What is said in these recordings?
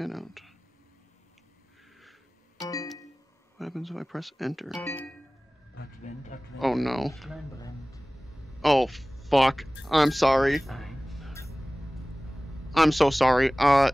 out. What happens if I press enter? Oh no. Oh fuck. I'm sorry. I'm so sorry. Uh,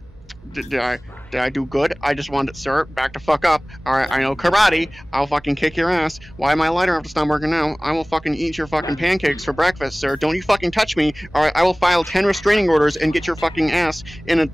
did, did I did I do good? I just wanted, sir, back the fuck up. All right, I know karate. I'll fucking kick your ass. Why my lighter have to stop working now? I will fucking eat your fucking pancakes for breakfast, sir. Don't you fucking touch me. All right, I will file ten restraining orders and get your fucking ass in a.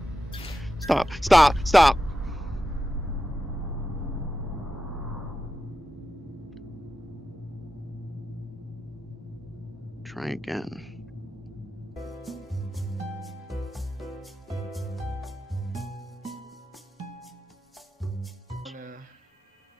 Stop! Stop! Stop! Try again.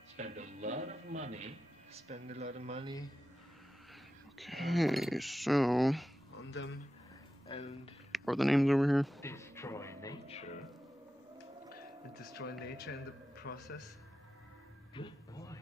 Spend a lot of money. spend a lot of money Okay, so on them and, what are the names over here? Destroy nature. and destroy nature in the process. Good boy.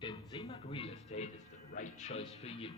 Then Zemak Real Estate is the right choice for you.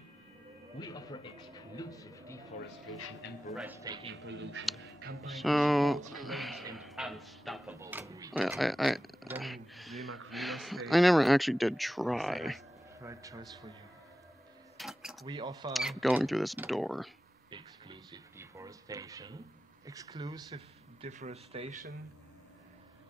We offer exclusive deforestation and breathtaking pollution, combined So- with smooth and unstoppable green. I I I, Then Remark Real Estate. I never actually did try Right choice for you. We offer going through this door. Exclusive deforestation, exclusive deforestation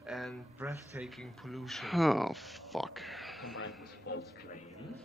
and breathtaking pollution Oh fuck. combined with false claims.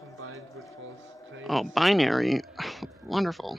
combined with false claims. Oh, binary. Wonderful.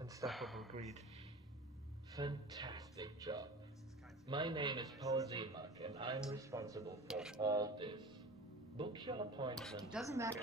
Unstoppable greed. Fantastic job. My name is Paul Zemak, and I'm responsible for all this. Book your appointment. It Doesn't matter.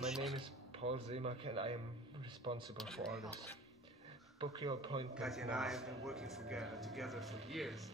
My name is Paul Zemak and I am responsible for all this. Book your appointment Katya and. I have been working together, together for years.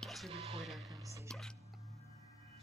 to record our conversation.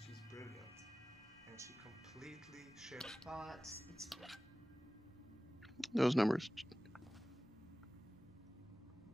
She's brilliant. And she completely shares But it's Those numbers.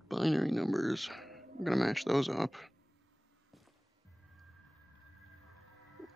Binary numbers. I'm gonna match those up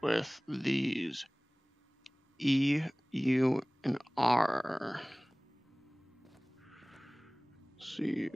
with these E, U, and R. see,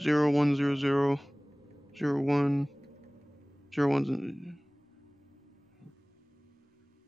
zero one zero zero zero one zero one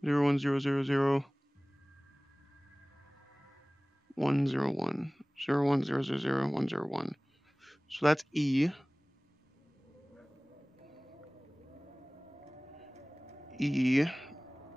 zero one zero zero zero one zero one zero one zero zero zero one zero one. So that's E. E.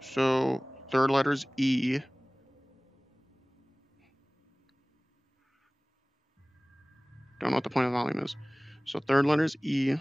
So third letter's E. Don't know what the point of volume is. So third letter is E.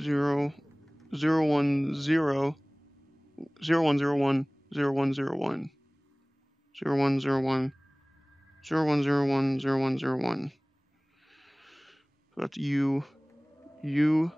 Zero, zero one zero, zero one zero one, zero one zero one, zero one zero one, zero one zero one, zero one zero one. So that's U, U.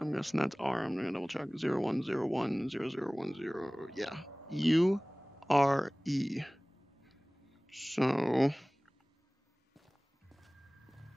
I'm guessing that's R. I'm gonna double check. Zero one zero one zero zero one zero. Yeah, U, R E. So,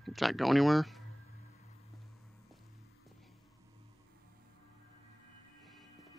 does that go anywhere?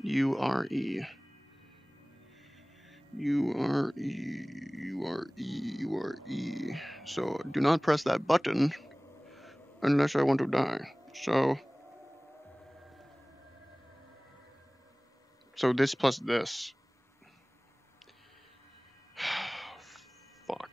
U R E. U R E. U R E. U R E. So do not press that button unless I want to die. So. So this plus this. Fuck.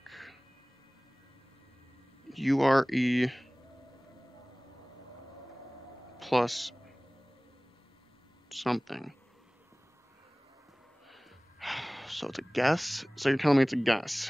U R E plus something. So it's a guess? So you're telling me it's a guess?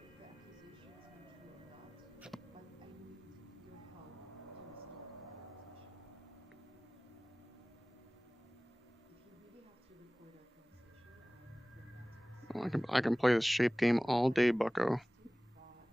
I can I can play this shape game all day, Bucko.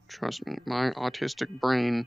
Trust me, my autistic brain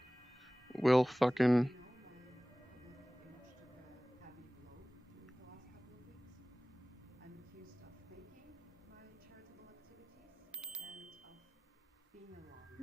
will fucking.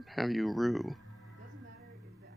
Have you rue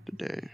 the day.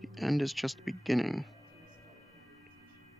The end is just the beginning.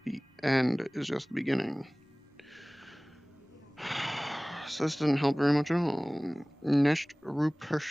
The end is just the beginning. This doesn't help very much at all. Next Rupert.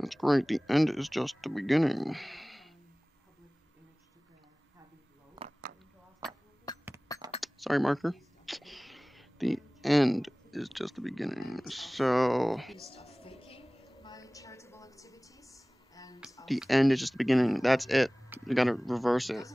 That's great. The end is just the beginning. Sorry, marker. The end is just the beginning. So the end is just the beginning. That's it. You gotta reverse it.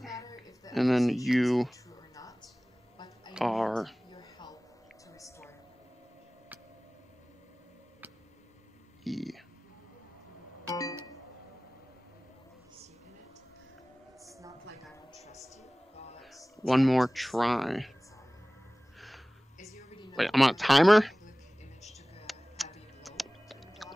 And then you are- One more try. Wait, I'm on a timer?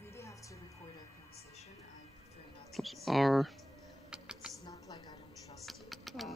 Really have to record our conversation, I prefer not to. R. It's not like I don't trust you, but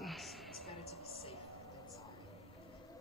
it's better to be safe than sorry.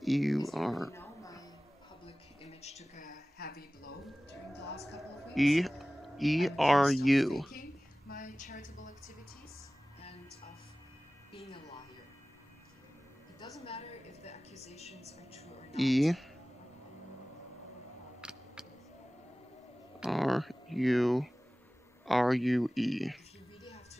U. As you know, my public image took a heavy blow during the last couple of E. weeks. E. I'm R. U. my charitable activities and of being a liar. It doesn't matter if the accusations are true or not. E. R. U. R. U. E.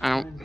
I don't-.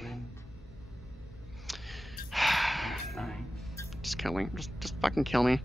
Just kill me. Just, just fucking kill me.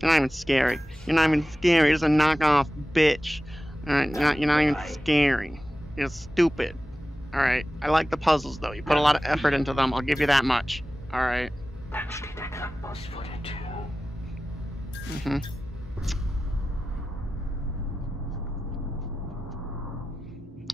You're not even scary. You're not even scary. Just a knockoff bitch. Alright, you're not, you're not even scary. You're stupid. Alright, I like the puzzles though. You put a lot of effort into them. I'll give you that much. Alright. Mm-hmm.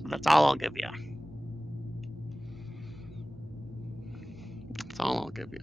That's all I'll give you. That's all I'll give you.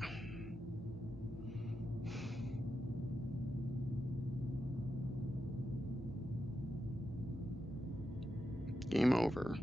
Game over.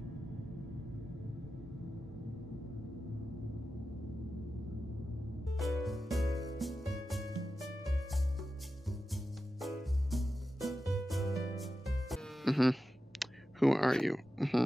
Are you? Mm-hmm.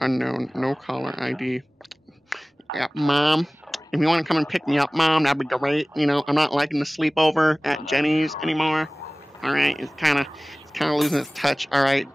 Unknown, no caller ID. Yeah, mom. If you want to come and pick me up, mom, that'd be great. You know, I'm not liking the sleepover at Jenny's anymore. All right, it's kind of, it's kind of losing its touch. All right.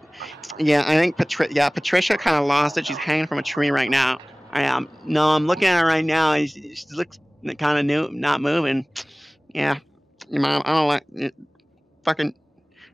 Yeah, I think Patri- yeah, Patricia kind of lost it. She's hanging from a tree right now. I am. no, I'm looking at her right now. She, she looks kind of new, not moving. Yeah, your mom. I don't like it. fucking,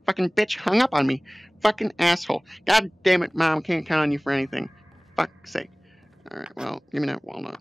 fucking bitch hung up on me. Fucking asshole. God damn it, mom. Can't count on you for anything. Fuck's sake. All right. Well, give me that walnut.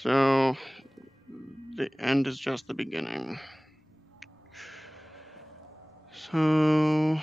So, the end is just the beginning. So,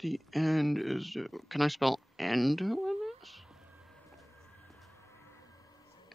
the end is. Can I spell end with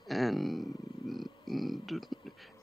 this? End.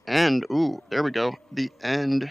End. Ooh, there we go. The end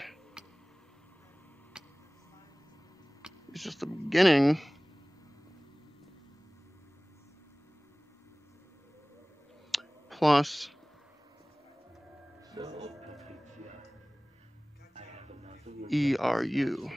is just the beginning. Plus. So, Patricia. I have another word E R U.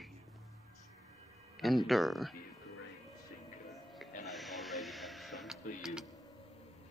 Endure. Endure. great singer, and I already have some for you.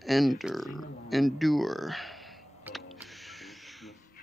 Endure. Endure. Oh, Christmas tree.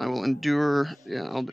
I will endure. Yeah, I'll. do-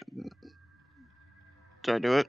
Did I do it?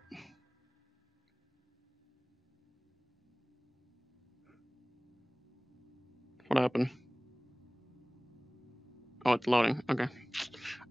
What happened? Oh, it's loading. Okay.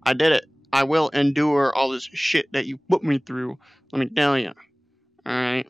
I did it. I will endure all this shit that you put me through. Let me tell you. Alright.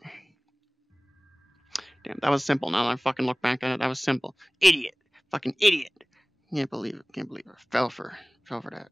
Damn, that was simple. Now that I fucking look back at it, that was simple. Idiot. Fucking idiot. Can't believe it. Can't believe it. Fell for fell for that.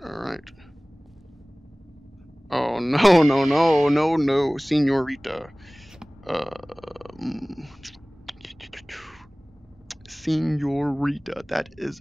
Alright. Oh no no no no no, Senorita. Um, Senorita, that is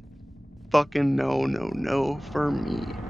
fucking no no no for me.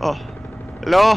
Oh, hello,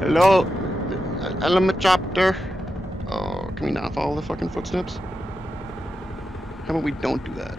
hello, helicopter. Oh, can we not follow the fucking footsteps? How about we don't do that?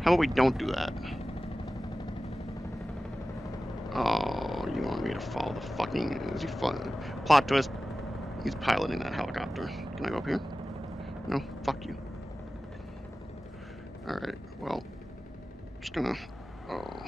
How about we don't do that? Oh, you want me to follow the fucking... Is he fun? Plot twist. He's piloting that helicopter. Can I go up here? No? Fuck you. Alright, well... Just gonna... Oh...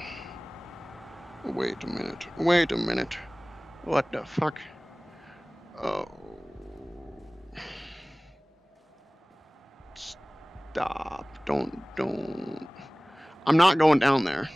Wait a minute. Wait a minute. What the fuck? Oh... Stop. Don't... Don't... I'm not going down there.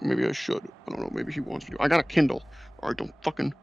Maybe I should. I don't know. Maybe he wants me to. I got a Kindle. Alright, don't fucking.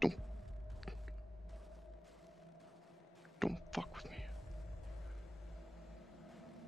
Don't. Don't fuck with me.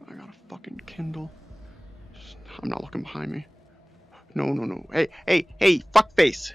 I got a fucking Kindle. I'm not looking behind me. No, no, no. Hey, hey, hey, fuckface.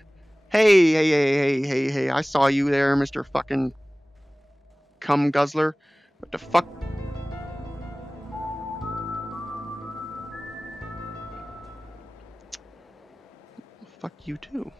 Hey, hey, hey, hey, hey, hey. I saw you there, Mr. fucking. Cum guzzler. What the fuck? fuck you too.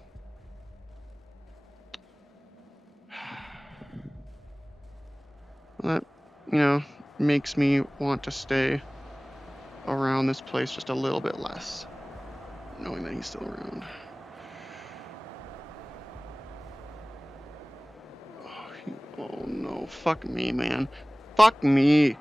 That, you know, makes me want to stay around this place just a little bit less, knowing that he's still around. Oh, he, oh no, fuck me, man. Fuck me.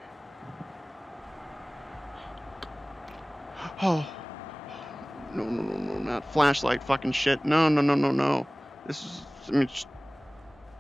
Oh. No, no, no, no, not flashlight fucking shit. No, no, no, no, no. This is, I mean,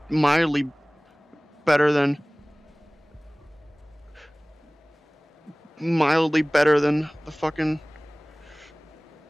mildly better than, mildly better than the fucking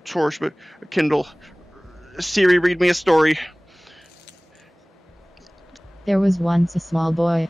torch, but Kindle. Siri, read me a story. There was once a small boy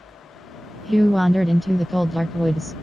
who wandered into the cold dark woods.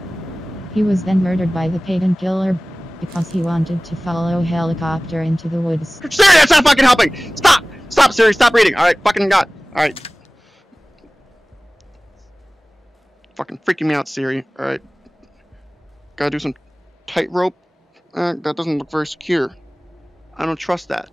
He was then murdered by the pagan killer because he wanted to follow a helicopter into the woods. Siri, that's not fucking helping! Stop! Stop, Siri, stop reading! Alright, fucking God. Alright. Fucking freaking me out, Siri. Alright. Gotta do some tightrope. Uh, that doesn't look very secure. I don't trust that.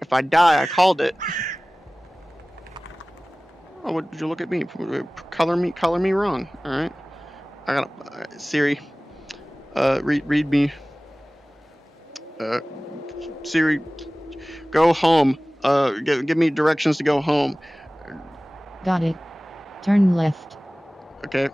If I die, I called it. Oh, what did you look at me? Color me, color me wrong. All right. I gotta uh, Siri. Uh, read read me. Uh, Siri, go home. Uh, give, give me directions to go home. Got it. Turn left. Okay.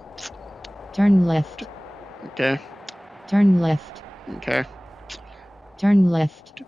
Turn left. Okay. Turn left. Okay. Turn left.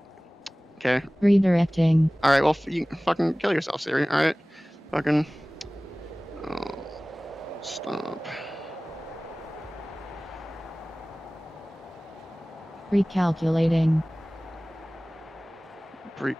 Okay. Redirecting. All right. Well, f- you fucking kill yourself, Siri. All right. Fucking. Oh, stop. Recalculating. Re-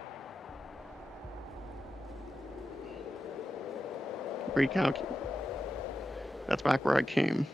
recalculate. That's back where I came.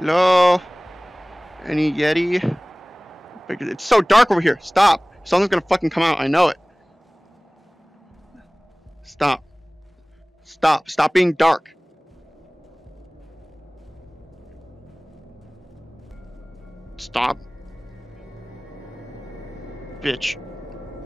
Hello? Any Yeti? It's so dark over here. Stop. Something's gonna fucking come out. I know it. Stop. Stop. Stop being dark. Stop. Bitch.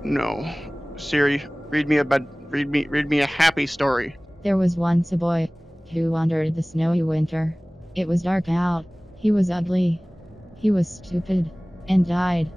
No. Siri, read me a bed. Read me. Read me a happy story. There was once a boy who wandered the snowy winter. It was dark out. He was ugly. He was stupid and died.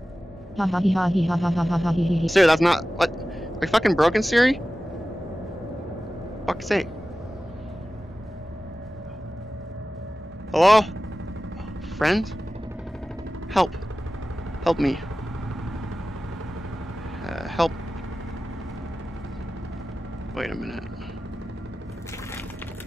Siri, that's not. What? Are you fucking broken, Siri? Fuck say. Hello? Friend? Help. Help me. Uh, help. Wait a minute.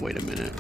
Wait a minute.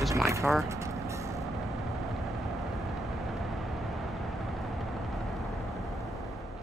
Is this my car?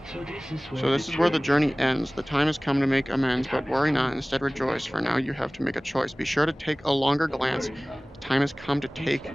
So this is where, So this is where the journey ends. The time has come to make amends, but worry not, instead rejoice, for now you have to make a choice. Be sure to take a longer glance. The time has come to take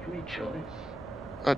a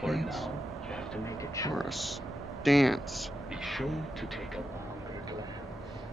For chance now, you have to make a choice. stance. Be sure to take a longer glance.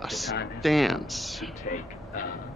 A The stance. come to take a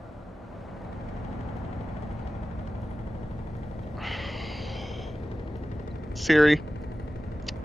Siri,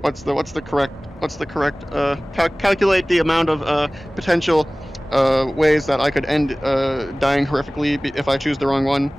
what's the what's the correct what's the correct uh cal- calculate the amount of uh potential uh ways that I could end uh dying horrifically if I choose the wrong one.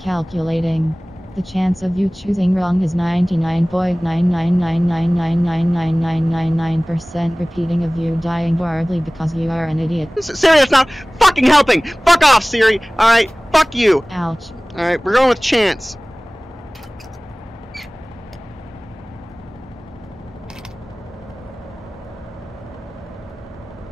Calculating. The chance of you choosing wrong is 99.999999999%. Repeating of you dying horribly because you are an idiot. Siri, that's not fucking helping. Fuck off, Siri. All right, fuck you. Ouch. All right, we're going with chance.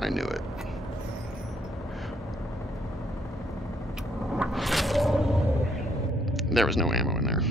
I knew it. There was no ammo in there.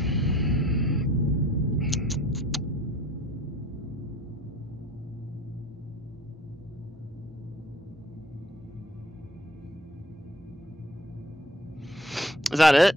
Is that it?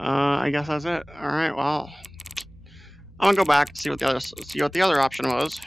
Uh, I guess that's it. All right. Well, I'm gonna go back and see what the other see what the other option was,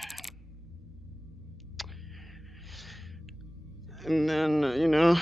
and then you know,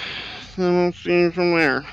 then we'll see from there.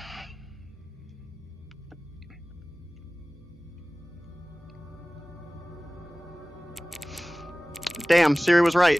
Damn, Siri was right.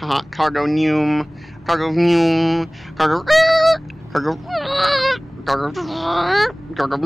Haha, cargo neum, cargo neum, cargo, ah, cargo, ah. Cargo, cargo,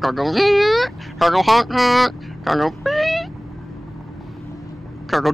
cargo, cargo, honk, honk, cargo, cargo,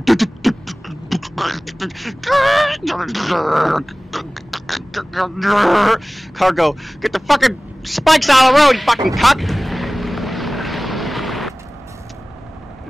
cargo, get the fucking spikes out of the road, you fucking cuck!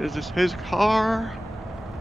Is this his car?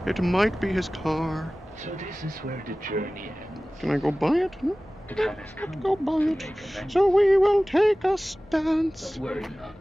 It might be his car. So this is where the journey ends. Can I go buy it? Hmm? The time has come Go buy it. So we will take a stance. worry not.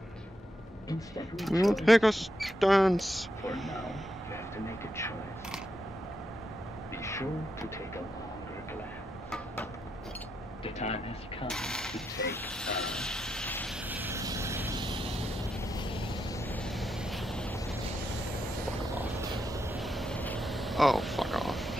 Instead We will take a stance. For now, you have to make a choice. Be sure to take a longer glance. The time has come to take a Oh, fuck off.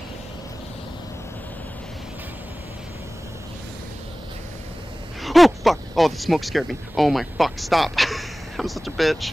Oh, fuck! Oh, the smoke scared me. Oh my fuck, stop. I'm such a bitch.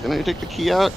Can I take the key out?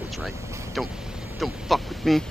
That's right. Don't, don't fuck with me.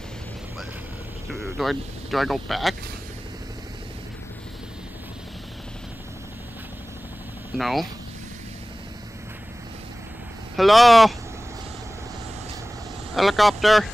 Do, do I, do I go back? No. Hello? Helicopter?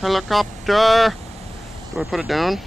Helicopter? Do I put it down?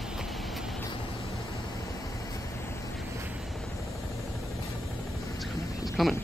It's coming. He's coming.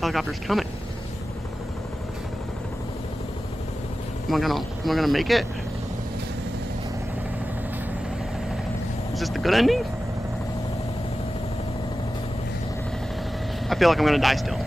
Helicopter's coming. Am I gonna am I gonna make it? Is this the good ending? I feel like I'm gonna die still.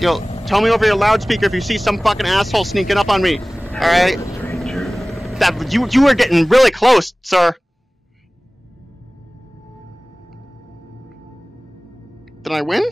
Yo, tell me over your loudspeaker if you see some fucking asshole sneaking up on me. Alright? That you you were getting really close, sir. Did I win?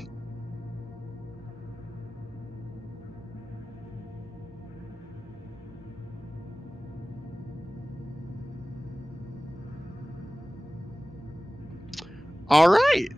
All right.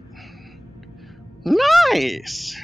Nice.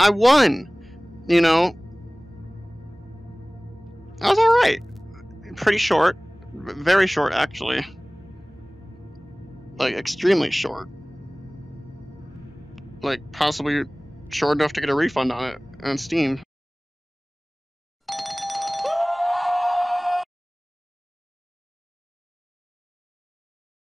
I won. You know, I was all right. Pretty short, very short actually. like extremely short. Like possibly short enough to get a refund on it on Steam.